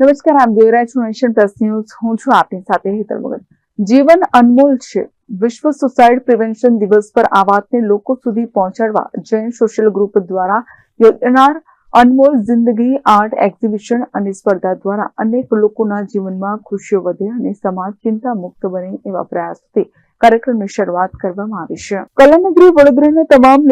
નમસ્કાર, આપ જોઈ રહ્યા છો નેશન પ્લસ ન્યૂઝ. હું છું આપની સાથે હેતલ ભગત જીવન અનમોલ છે. વિશ્વ સુસાઇડ પ્રિવેન્શન દિવસ પર આ વાતને લોકો સુધી પહોંચાડવા જૈન સોશિયલ ગ્રુપ દ્વારા યોજનાર અનમોલ જિંદગી આર્ટ એક્ઝિબિશન અને સ્પર્ધા દ્વારા અનેક લોકોના જીવનમાં ખુશીઓ વધે અને સમાજ ચિંતા મુક્ત બને એવા પ્રયાસથી કાર્યક્રમની શરૂઆત કરવામાં આવી છે. કલાનગરી વડોદરાના તમામ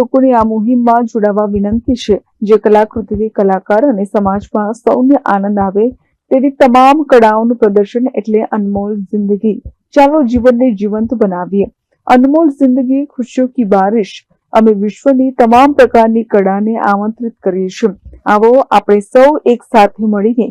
લોકોને આ મુહિમમાં જોડાવા વિનંતી છે. જે કલાકૃતિથી કલાકાર અને સમાજમાં સૌને આનંદ આવે તેવી તમામ કળાઓનું પ્રદર્શન એટલે અનમોલ જિંદગી. ચાલો જીવનને જીવંત બનાવીએ. અનમોલ જિંદગી, ખુશીઓ કી બારિશ. અમે વિશ્વની તમામ પ્રકારની કળાને આમંત્રિત કરીશું. આવો આપણે સૌ એક સાથે મળીને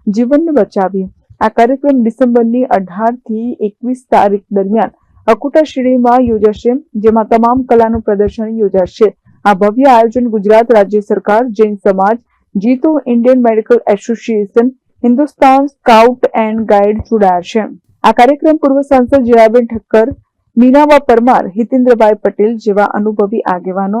જીવનને બચાવીએ. આ કાર્યક્રમ ડિસેમ્બરની અઢારથી એકવીસ તારીખ દરમિયાન અકુટા શ્રેણીમાં યોજાશે, જેમાં તમામ કલાનું પ્રદર્શન યોજાશે. આ ભવ્ય આયોજન ગુજરાત રાજ્ય સરકાર, જૈન સમાજ, JITO Indian medical association Hindustan scout and guide જોડાશે આ કાર્યક્રમ પૂર્વ સાંસદ જયાબેન ઠક્કર, મીનાબા પરમાર, હિતેન્દ્રભાઈ પટેલ જેવા અનુભવી આગેવાનો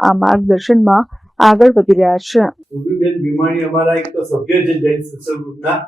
આ માર્ગદર્શનમાં આગળ વધી રહ્યા છે. રૂબીબેન ભીમાણી અમારા એક તો સભ્ય છે જૈન સત્સંગ ગ્રુપના.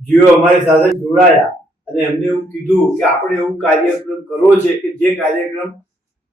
જેઓ અમારી સાથે જોડાયા અને એમને એવું કીધું કે આપણે એવું કાર્યક્રમ કરવો છે કે જે કાર્યક્રમ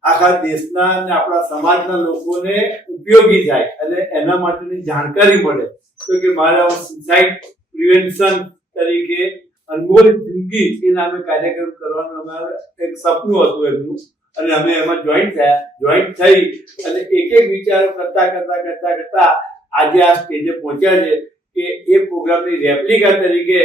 આખા દેશના અને આપણા સમાજના લોકોને ઉપયોગી થાય અને એના માટેની જાણકારી મળે. તો કે મારે સુસાઇડ પ્રિવેન્શન તરીકે અનમોલ જિંદગી એ નામે કાર્યક્રમ કરવાનું અમારે એક સપનું હતું એમનું. અને અમે એમાં જોઈન્ટ થયા જોઈન્ટ થઈ અને એક એક વિચારો કરતા કરતા કરતા કરતા આજે આ સ્ટેજે પહોંચ્યા છે કે એ પ્રોગ્રામની રેપ્લિકા તરીકે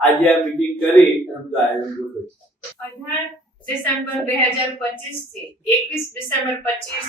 આજે આ મીટિંગ કરી બધું આયોજન કર્યું ડિસેમ્બર બે હજાર પચીસથી એકવીસ ડિસેમ્બર પચીસ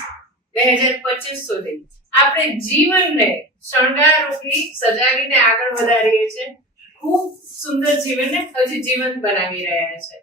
બે હજાર પચીસ સુધી. આપણે જીવનને શણગાર રૂપી સજાવીને આગળ વધારીએ છીએ. ખૂબ સુંદર જીવનને હજી જીવંત બનાવી રહ્યા છે.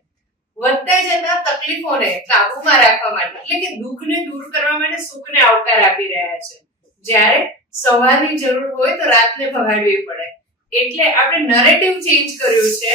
વધતા જતા તકલીફોને કાબુમાં રાખવા માટે, એટલે કે દુઃખને દૂર કરવા માટે સુખને આવકાર આપી રહ્યા છે. જ્યારે સવારની જરૂર હોય તો રાતને ભગાડવી પડે. એટલે આપણે નરેટિવ ચેન્જ કર્યું છે.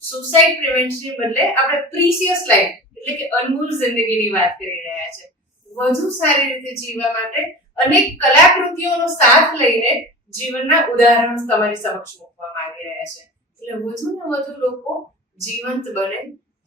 સુસાઇડ પ્રિવેન્શન બદલે આપણે પ્રીસિયસ લાઈફ એટલે કે અનમોલ જિંદગીની વાત કરી રહ્યા છે. વધુ સારી રીતે જીવવા માટે અનેક કલાકૃતિઓનો સાથ લઈને જીવનના ઉદાહરણ તમારી સમક્ષ મૂકવામાં આવી રહ્યા છે. એટલે વધુ ને વધુ લોકો જીવંત બને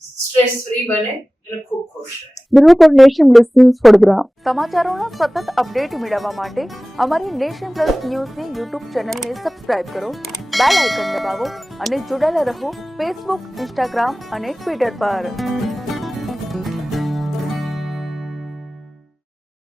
સ્ટ્રેસ ફ્રી બને અને ખૂબ ખુશ રહે. Bureau for Nation Plus news Vadodara સમાચારોના સતત અપડેટ મેળવવા માટે અમારી નેશન પ્લસ ન્યૂઝની યુટ્યુબ ચેનલને સબસ્ક્રાઇબ કરો બેલ આઇકન દબાવો અને જોડાયેલા રહો ફેસબુક ઇન્સ્ટાગ્રામ અને ટ્વિટર પર.